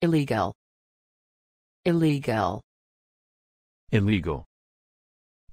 illegal. Illegal. Illegal.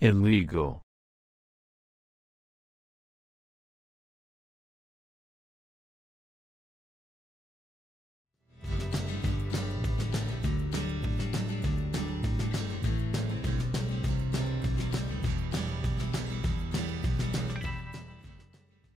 Illegal.